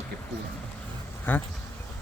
มาเก็บปูนฮะ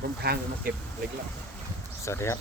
ลมทางมาเก็บเล็กแล้วสวัสดีครับ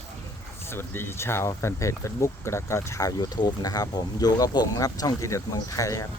สวัสดีชาวแฟนเพจเฟซบุ๊กแล้วก็ชาว YouTube นะครับผม อยู่กับผมครับช่องทีเด็ดเมืองไทยครับ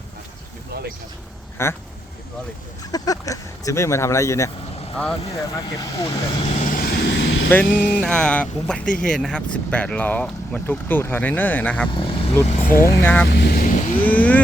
เรียบร้อยเลยครับฮะเรียบร้อยเลยจิมมี่มาทำอะไรอยู่เนี่ยอ๋อนี่แหละมาเก็บปูนเลยเป็นอ่าอุบัติเหตุนะครับ 18 ล้อบรรทุกตู้คอนเทนเนอร์นะครับ หลุดโค้งนะครับอื้อ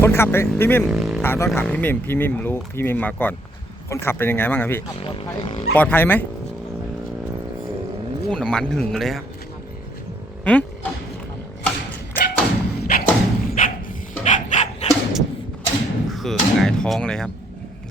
คนขับไปพี่มิม ถามต้องถามพี่มิมพี่มิมรู้พี่มิมมาก่อน คนขับเป็นยังไงบ้างครับพี่ ขับปลอดภัยปลอดภัยไหมโอ้โหน้ำมันหึงเลยครับหึคือหงายท้องเลยครับ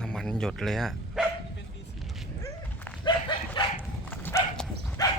น้ำมันหยดเลยอะ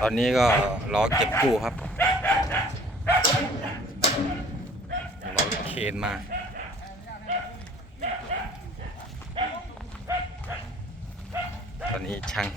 ตอนนี้ก็รอเก็บกู้ครับ รอรถเคนมา อนนี้ช่าง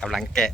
กำลังแกะ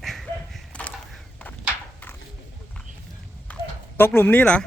ตกหลุมนี้เหรอ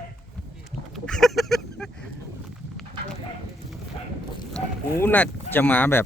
โอ้ น่าจะมาแบบ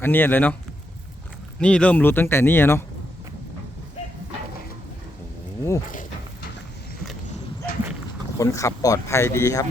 อันเนี้ยเลยเนาะ นี่เริ่มรู้ตั้งแต่นี่เนาะ โอ้คนขับปลอดภัยดีครับ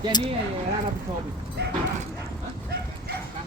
แค่นี้น่ารับผิดชอบ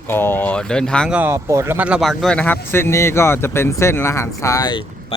ก็เดินทางก็โปรดระมัดระวังด้วยนะครับ เส้นนี้ก็จะเป็นเส้นละหารทรายไป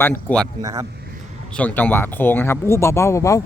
บ้านกวดนะครับช่วงจังหวะโค้งนะครับอู้เบาๆเบา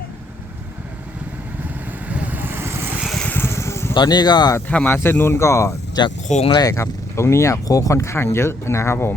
ตอนนี้ก็ถ้ามาเส้นนู้นก็จะโค้งแรกครับ ตรงนี้อะโค้งค่อนข้างเยอะนะครับผม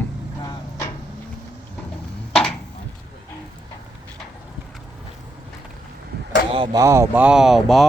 เบาเบาเบา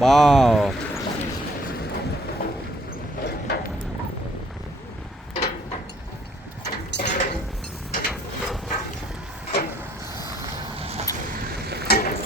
เบาโ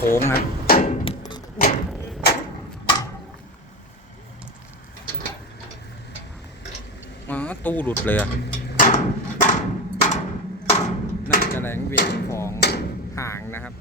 ค้งครับ มาตู้หลุดเลยอะน่าจะแรงเวียนของหางนะครับ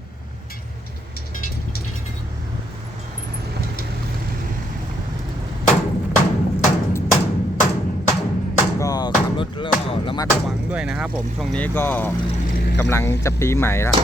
ก็ขับรถแล้วก็ระมัดระวังด้วยนะครับผมช่วงนี้ก็กำลังจะปีใหม่แล้ว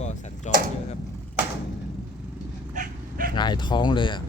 ก็สัญจรเยอะครับ หงายท้องเลยอะ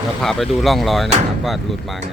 เดี๋ยวพาไปดูร่องรอยนะครับ ว่าหลุดมาไง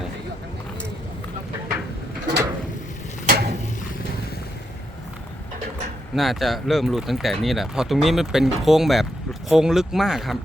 น่าจะเริ่มหลุดตั้งแต่นี้แหละเพอตรงนี้มันเป็นโค้งแบบโค้งลึกมากครับ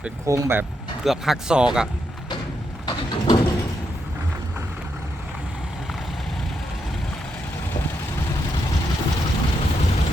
เป็นโค้งแบบเกือบหักศอกอะ่ะ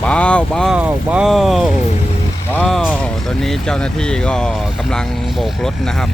เบาเบาเบาเบาตอนนี้เจ้าหน้าที่ก็กำลังโบกรถนะครับ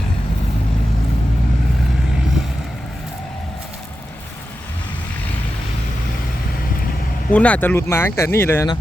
กูน่าจะหลุดมาตั้งแต่นี่เลยนะ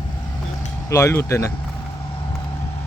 รอยหลุดเลยนะ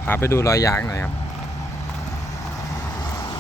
พาไปดูรอยยางหน่อยครับ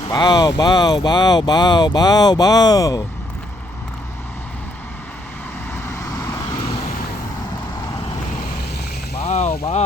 เบาเบาเบาเบาเบาเบาเบาเบา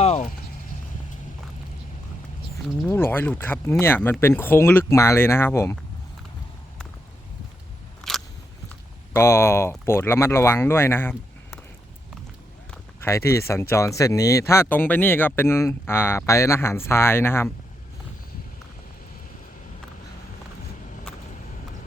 อู้รอยหลุดครับเนี่ยมันเป็นโค้งลึกมาเลยนะครับผม ก็โปรดระมัดระวังด้วยนะครับ ใครที่สัญจรเส้นนี้ ถ้าตรงไปนี่ก็เป็นอ่าไปละหารทรายนะครับ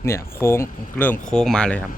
เนี่ยโค้งเริ่มโค้งมาเลยครับ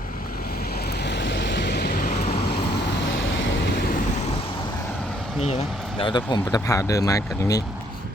นี่นะเดี๋ยวจะผมจะพาเดินมากันตรงนี้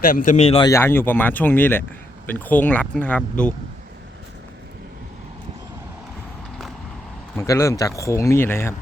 แต่มันจะมีรอยยางอยู่ประมาณช่วงนี้แหละ เป็นโค้งลับนะครับ ดู มันก็เริ่มจากโค้งนี่เลยครับ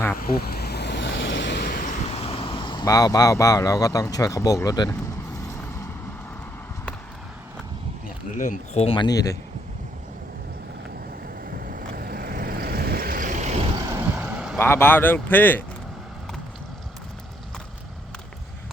มาปุ๊บ เบ้าเบ้าเบ้าเราก็ต้องช่วยเขาโบกรถด้วยนะเนี่ยมันเริ่มโค้งมานี่เลยบ้าบ้าเด้อเพ่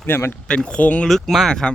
เนี่ยมันเป็นโค้งลึกมากครับ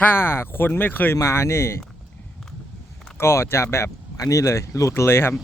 ถ้าคนไม่เคยมานี่ ก็จะแบบอันนี้เลยหลุดเลยครับ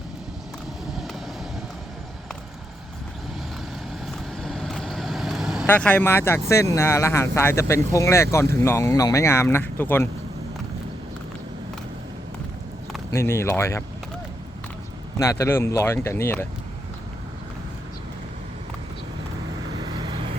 ถ้าใครมาจากเส้นอ่าละหารทรายจะเป็นโค้งแรกก่อนถึงหนองหนองไม้งามนะทุกคน นี่นี่รอยครับ น่าจะเริ่มรอยตั้งแต่นี่เลย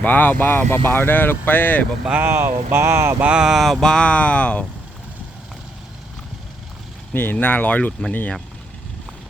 เบาเบาเบาเบาได้อลูกเป้เบาเบาเบาเบาเบานี่หน้ารอยหลุดมานี่ครับ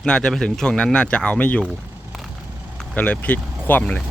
น่าจะไปถึงช่วงนั้นน่าจะเอาไม่อยู่ ก็เลยพลิกคว่ำเลย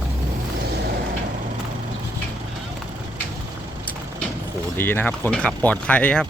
โห ดีนะครับ คนขับปลอดภัยครับ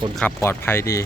คนขับปลอดภัยดี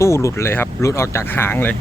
ตู้หลุดเลยครับ หลุดออกจากหางเลย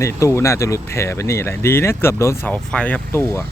นี่ตู้น่าจะหลุดแถไปนี่แหละ ดีเนี่ยเกือบโดนเสาไฟครับตู้อะ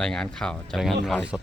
รับแนะนำอยู่รายงานข่าวจากรายงานเมืองข่าวเลยสด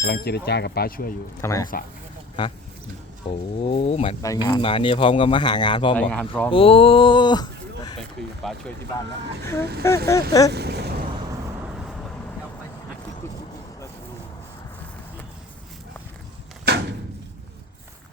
กำลังเจรจากับป้าช่วยอยู่ทำไม สระโอ้เหมือนรายงาน มาเนี่ยพร้อมกับมาหางานพร้อมราบอกยงานพร้อมโอ้ไปคุยกับป้าช่วยที่บ้านแล้ว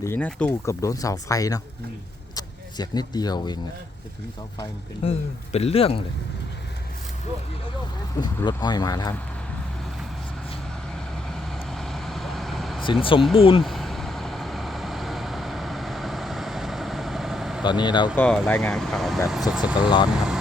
ดีนะตู้เกือบโดนเสาไฟเนาะเสียกนิดเดียวเองอะจะถึงเสาไฟมันเป็นเออเป็นเรื่องเลยอุ๊ยรถอ้อยมาแล้วครับ สินสมบูรณ์ ตอนนี้เราก็รายงานข่าวแบบสดๆร้อนๆครับ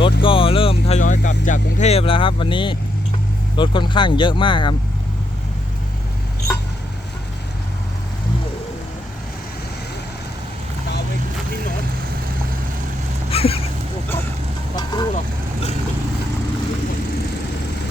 รถก็เริ่มทยอยกลับจากกรุงเทพแล้วครับ วันนี้รถค่อนข้างเยอะมากครับ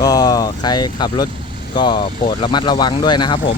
ก็ใครขับรถก็โปรดระมัดระวังด้วยนะครับผม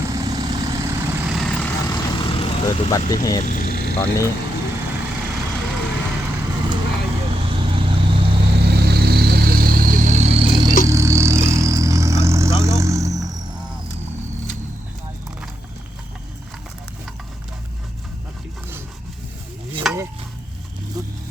เกิดอุบัติเหตุตอนนี้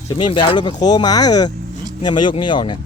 จะมีแบลรถไปโค้มาเออเนี่ยมายกนี่ออกเนี่ย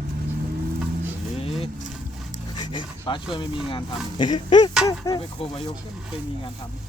ป้าช่วยไม่มีงานทำไปโคมายกไม่มีงานทำ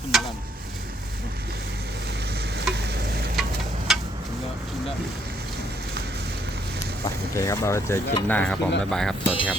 ขึ้นมาแล้วขึ้นแล้วขึ้นแล้ว ไปโอเคครับ เราจะเจอคลิปหน้าครับผม บ๊ายบายครับ สวัสดีครับ